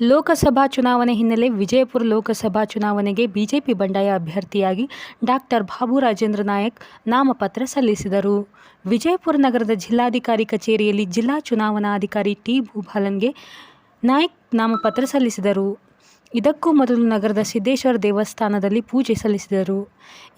ಲೋಕಸಭಾ ಚುನಾವಣೆ ಹಿನ್ನೆಲೆ ವಿಜಯಪುರ ಲೋಕಸಭಾ ಚುನಾವಣೆಗೆ ಬಿಜೆಪಿ ಬಂಡಾಯ ಅಭ್ಯರ್ಥಿಯಾಗಿ ಡಾಕ್ಟರ್ ಬಾಬು ರಾಜೇಂದ್ರ ನಾಯಕ್ ನಾಮಪತ್ರ ಸಲ್ಲಿಸಿದರು. ವಿಜಯಪುರ ನಗರದ ಜಿಲ್ಲಾಧಿಕಾರಿ ಕಚೇರಿಯಲ್ಲಿ ಜಿಲ್ಲಾ ಚುನಾವಣಾಧಿಕಾರಿ ಟಿ ಭೂಪಾಲನ್ಗೆ ನಾಯಕ್ ನಾಮಪತ್ರ ಸಲ್ಲಿಸಿದರು. ಇದಕ್ಕೂ ಮೊದಲು ನಗರದ ಸಿದ್ದೇಶ್ವರ ದೇವಸ್ಥಾನದಲ್ಲಿ ಪೂಜೆ ಸಲ್ಲಿಸಿದರು.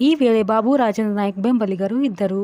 ಈ ವೇಳೆ ಬಾಬು ರಾಜೇಂದ್ರ ನಾಯಕ್ ಬೆಂಬಲಿಗರು ಇದ್ದರು.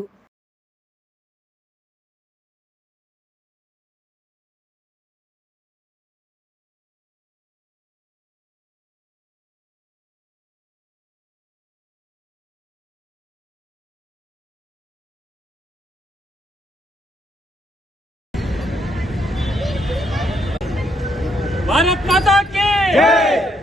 भारत माता की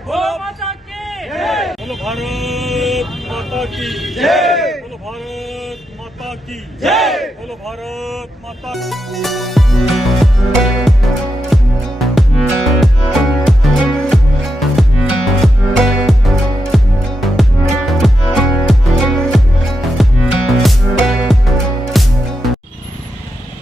बोलो माता की बोलो भारत माता की बोलो भारत माता की बोलो भारत माता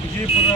ವಿಜಯಪುರ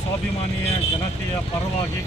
ಸ್ವಾಭಿಮಾನಿಯ ಜನತೆಯ ಪರವಾಗಿ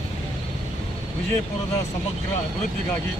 ವಿಜಯಪುರದ ಸಮಗ್ರ ಅಭಿವೃದ್ಧಿಗಾಗಿ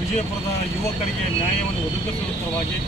ವಿಜಯಪುರದ ಯುವಕರಿಗೆ ನ್ಯಾಯವನ್ನು ಒದಗಿಸುವ ಸಲುವಾಗಿ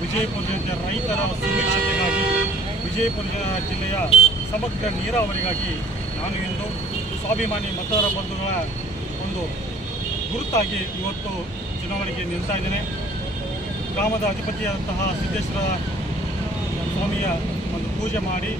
ವಿಜಯಪುರ ರೈತರ ಸುರಕ್ಷತೆಗಾಗಿ ವಿಜಯಪುರ ಜಿಲ್ಲೆಯ ಸಮಗ್ರ ನೀರಾವರಿಗಾಗಿ ನಾನು ಇಂದು ಸ್ವಾಭಿಮಾನಿ ಮತದಾರ ಬಂಧುಗಳ ಒಂದು ಗುರುತಾಗಿ ಇವತ್ತು ಚುನಾವಣೆಗೆ ನಿಲ್ತಾ ಇದ್ದೇನೆ. ಗ್ರಾಮದ ಅಧಿಪತಿಯಾದಂತಹ ಸಿದ್ದೇಶ್ವರ ಸ್ವಾಮಿಯ ಪೂಜೆ ಮಾಡಿ,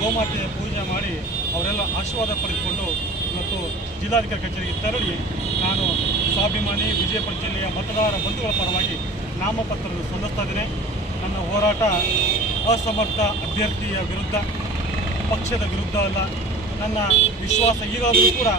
ಗೋಮಾತೆಯ ಪೂಜೆ ಮಾಡಿ ಅವರೆಲ್ಲ ಆಶೀರ್ವಾದ ಪಡೆದುಕೊಂಡು ಇವತ್ತು ಜಿಲ್ಲಾಧಿಕಾರಿ ಕಚೇರಿಗೆ ತೆರಳಿ ನಾನು ಸ್ವಾಭಿಮಾನಿ, ವಿಜಯಪುರ ಜಿಲ್ಲೆಯ ಮತದಾರ ಬಂಧುಗಳ ಪರವಾಗಿ ನಾಮಪತ್ರವನ್ನು ಸಲ್ಲಿಸ್ತಾ ಇದ್ದೇನೆ. ನನ್ನ ಹೋರಾಟ ಅಸಮರ್ಥ, ಅಭ್ಯರ್ಥಿಯ ವಿರುದ್ಧ, ಪಕ್ಷದ ವಿರುದ್ಧ ಅಲ್ಲ. ನನ್ನ ವಿಶ್ವಾಸ ಈಗಾಗಲೂ ಕೂಡ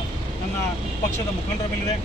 ನನ್ನ ಪಕ್ಷದ ಮುಖಂಡರ ಮೇಲಿದೆ.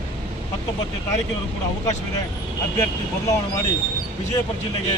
ಹತ್ತೊಂಬತ್ತನೇ ತಾರೀಕಿನವರೆಗೂ ಕೂಡ ಅವಕಾಶವಿದೆ. ಅಭ್ಯರ್ಥಿ ಬದಲಾವಣೆ ಮಾಡಿ ವಿಜಯಪುರ ಜಿಲ್ಲೆಗೆ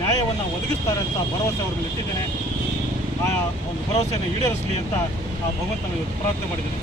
ನ್ಯಾಯವನ್ನು ಒದಗಿಸ್ತಾರೆ ಅಂತ ಭರವಸೆ ಅವ್ರ ಮೇಲೆ ಇಟ್ಟಿದ್ದೇನೆ. ಆ ಒಂದು ಭರವಸೆಯನ್ನು ಈಡೇರಿಸಲಿ ಅಂತ ಆ ಭಗವಂತನ ಇವತ್ತು ಪ್ರಾರ್ಥನೆ ಮಾಡಿದ್ದೇನೆ.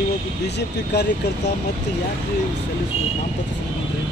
ಇವತ್ತು ಬಿ ಜೆ ಪಿ ಕಾರ್ಯಕರ್ತ ಮತ್ತು ಯಾಕೆ ಸಲ್ಲಿಸು ನಾಮಪತ್ರ ಸಲ್ಲಿಸಿದ್ರೆ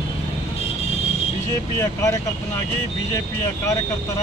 ಬಿ ಜೆ ಪಿಯ ಕಾರ್ಯಕರ್ತನಾಗಿ ಬಿ ಜೆ ಪಿಯ ಕಾರ್ಯಕರ್ತರ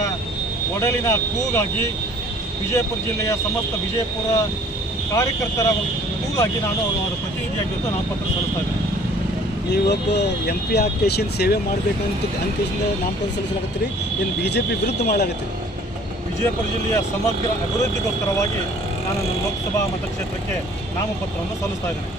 ಒಡಲಿನ ಕೂಗಾಗಿ ವಿಜಯಪುರ ಜಿಲ್ಲೆಯ ಸಮಸ್ತ ವಿಜಯಪುರ ಕಾರ್ಯಕರ್ತರ ಕೂಗಾಗಿ ನಾನು ಅವರ ಪ್ರತಿನಿಧಿಯಾಗಿ ಅಂತ ನಾಮಪತ್ರ ಸಲ್ಲಿಸ್ತಾ ಇದ್ದೇನೆ. ನೀವೊಬ್ಬ ಎಂ ಪಿ ಆಕೇಶನ್ ಸೇವೆ ಮಾಡಬೇಕಂತ ಅಂಕೇಶಿಂದ ನಾಮಪತ್ರ ಸಲ್ಲಿಸಲಾಗತ್ತೀರಿ? ಏನು ಬಿ ಜೆ ಪಿ ವಿರುದ್ಧ ಮಾಡಾಗತ್ತೀರಿ ವಿಜಯಪುರ ಜಿಲ್ಲೆಯ ಸಮಗ್ರ ಅಭಿವೃದ್ಧಿಗೋಸ್ಕರವಾಗಿ ನಾನು ನನ್ನ ಲೋಕಸಭಾ ಮತಕ್ಷೇತ್ರಕ್ಕೆ ನಾಮಪತ್ರವನ್ನು ಸಲ್ಲಿಸ್ತಾ ಇದ್ದೇನೆ.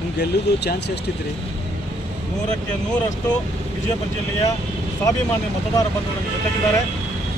ನಿಮ್ಗೆ ಗೆಲ್ಲುವುದು ಚಾನ್ಸ್ ಎಷ್ಟಿದ್ರಿ? ನೂರಕ್ಕೆ ನೂರಷ್ಟು ವಿಜಯಪುರ ಜಿಲ್ಲೆಯ ಸ್ವಾಭಿಮಾನಿ ಮತದಾರ ಬಂಧುಗಳಿಗೆ ಜೊತೆಗಿದ್ದಾರೆ.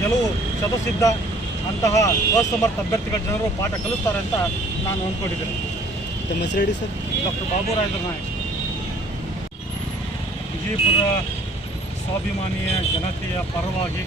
ಕೆಲವು ಶತಸಿದ್ಧ ಅಂತಹ ಅಸಮರ್ಥ ಅಭ್ಯರ್ಥಿಗಳ ಜನರು ಪಾಠ ಕಲಿಸ್ತಾರೆ ಅಂತ ನಾನು ಅಂದ್ಕೊಂಡಿದ್ದೇನೆ. ತಮ್ಮ ಹೆಸರು ಹೇಳಿ ಸರ್? ಡಾಕ್ಟರ್ ಬಾಬುರಾಜೇಂದ್ರ ನಾಯಕ್ ವಿಜಯಪುರ ಸ್ವಾಭಿಮಾನಿಯ ಜನತೆಯ ಪರವಾಗಿ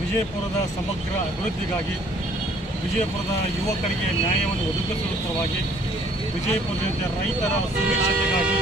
ವಿಜಯಪುರದ ಸಮಗ್ರ ಅಭಿವೃದ್ಧಿಗಾಗಿ ವಿಜಯಪುರದ ಯುವಕರಿಗೆ ನ್ಯಾಯವನ್ನು ಒದಗಿಸುವ ಸಲುವಾಗಿ ವಿಜಯಪುರ ರೈತರ ಸುರಕ್ಷತೆಗಾಗಿ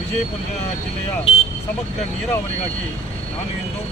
ವಿಜಯಪುರ ಜಿಲ್ಲೆಯ ಸಮಗ್ರ ನೀರಾವರಿಗಾಗಿ ನಾನು ಇಂದು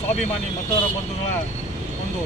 ಸ್ವಾಭಿಮಾನಿ ಮತದಾರ ಬಂಧುಗಳ ಒಂದು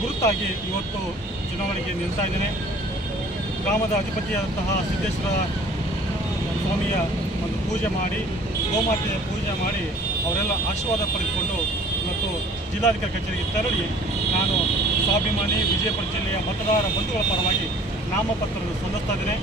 ಗುರುತಾಗಿ ಇವತ್ತು ಚುನಾವಣೆಗೆ ನಿಲ್ತಾ ಇದ್ದೇನೆ. ಗ್ರಾಮದ ಅಧಿಪತಿಯಾದಂತಹ ಸಿದ್ದೇಶ್ವರ ಸ್ವಾಮಿಯ ಒಂದು ಪೂಜೆ ಮಾಡಿ, ಗೋಮಾತೆಯ ಪೂಜೆ ಮಾಡಿ ಅವರೆಲ್ಲ ಆಶೀರ್ವಾದ ಪಡೆದುಕೊಂಡು ಇವತ್ತು ಜಿಲ್ಲಾಧಿಕಾರಿ ಕಚೇರಿಗೆ ತೆರಳಿ ನಾನು ಸ್ವಾಭಿಮಾನಿ ವಿಜಯಪುರ ಜಿಲ್ಲೆಯ ಮತದಾರ ಬಂಧುಗಳ ಪರವಾಗಿ ನಾಮಪತ್ರವನ್ನು ಸಲ್ಲಿಸ್ತಾ ಇದ್ದೇನೆ.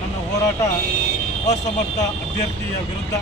ನನ್ನ ಹೋರಾಟ ಅಸಮರ್ಥ ಅಭ್ಯರ್ಥಿಯ ವಿರುದ್ಧ,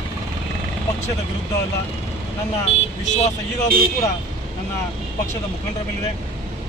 ಪಕ್ಷದ ವಿರುದ್ಧ ಅಲ್ಲ. ನನ್ನ ವಿಶ್ವಾಸ ಈಗಾದರೂ ಕೂಡ ನನ್ನ ಪಕ್ಷದ ಮುಖಂಡರ ಮೇಲಿದೆ.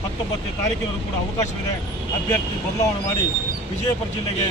ಹತ್ತೊಂಬತ್ತನೇ ತಾರೀಕಿನವರೆಗೂ ಕೂಡ ಅವಕಾಶವಿದೆ. ಅಭ್ಯರ್ಥಿ ಬದಲಾವಣೆ ಮಾಡಿ ವಿಜಯಪುರ ಜಿಲ್ಲೆಗೆ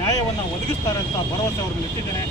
ನ್ಯಾಯವನ್ನು ಒದಗಿಸ್ತಾರೆ ಅಂತ ಭರವಸೆ ಅವರನ್ನು ಇಟ್ಟಿದ್ದೇನೆ.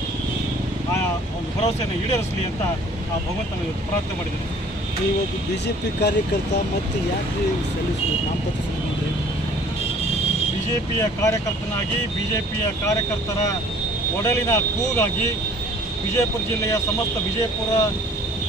ಆ ಒಂದು ಭರವಸೆಯನ್ನು ಈಡೇರಿಸಲಿ ಅಂತ ಆ ಭಗವಂತನ ಪ್ರಾರ್ಥನೆ ಮಾಡಿದ್ದೇನೆ. ಇವತ್ತು ಬಿ ಜೆ ಪಿ ಕಾರ್ಯಕರ್ತ ಮತ್ತು ಯಾಕೆ ಸಲ್ಲಿಸಬೇಕು ನಾಮಪತ್ರ ಸಲ್ಲಿಸಿದ್ರೆ? ಬಿ ಜೆ ಪಿಯ ಕಾರ್ಯಕರ್ತನಾಗಿ ಬಿ ಜೆ ಪಿಯ ಕಾರ್ಯಕರ್ತರ ಒಡಲಿನ ಕೂಗಾಗಿ ವಿಜಯಪುರ ಜಿಲ್ಲೆಯ ಸಮಸ್ತ ವಿಜಯಪುರ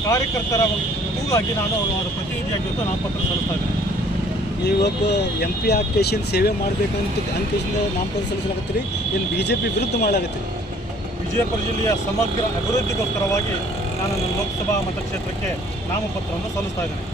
ಕಾರ್ಯಕರ್ತರ ಕೂಗಾಗಿ ನಾನು ಅವರ ಪ್ರತಿನಿಧಿಯಾಗಿ ಇವತ್ತು ನಾಮಪತ್ರ ಸಲ್ಲಿಸ್ತಾ ಇದ್ದೇನೆ. ನೀವೊಬ್ಬ ಎಂ ಪಿ ಆಕೇಶನ್ ಸೇವೆ ಮಾಡಬೇಕಂತ ಅಂಕೇಶಿಂದ ನಾಮಪತ್ರ ಸಲ್ಲಿಸಲಾಗತ್ತೀರಿ? ಏನು ಬಿ ಜೆ ಪಿ ವಿರುದ್ಧ ಮಾಡಾಗತ್ತೀರಿ ವಿಜಯಪುರ ಜಿಲ್ಲೆಯ ಸಮಗ್ರ ಅಭಿವೃದ್ಧಿಗೋಸ್ಕರವಾಗಿ ನಾನು ನನ್ನ ಲೋಕಸಭಾ ಮತಕ್ಷೇತ್ರಕ್ಕೆ ನಾಮಪತ್ರವನ್ನು ಸಲ್ಲಿಸ್ತಾ ಇದ್ದೇನೆ.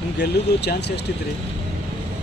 ನಿಮ್ಗೆ ಗೆಲ್ಲುವುದು ಚಾನ್ಸ್ ಎಷ್ಟಿದ್ರಿ?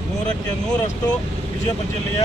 ನೂರಕ್ಕೆ ನೂರಷ್ಟು ವಿಜಯಪುರ ಜಿಲ್ಲೆಯ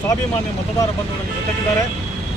ಸ್ವಾಭಿಮಾನಿ ಮತದಾರ ಬಂಧುಗಳಿಗೆ ಜೊತೆಗಿದ್ದಾರೆ.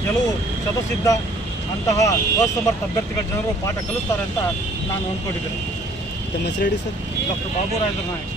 ಕೆಲವು ಶತಸಿದ್ಧ ಅಂತಹ ಅಸಮರ್ಥ ಅಭ್ಯರ್ಥಿಗಳ ಜನರು ಪಾಠ ಕಲಿಸ್ತಾರೆ ಅಂತ ನಾನು ಅಂದ್ಕೊಂಡಿದ್ದೇನೆ. ತಮ್ಮ ಹೆಸರು ಹೇಳಿ ಸರ್. ಡಾಕ್ಟರ್ ಬಾಬುರಾಜೇಂದ್ರ ನಾಯಕ್.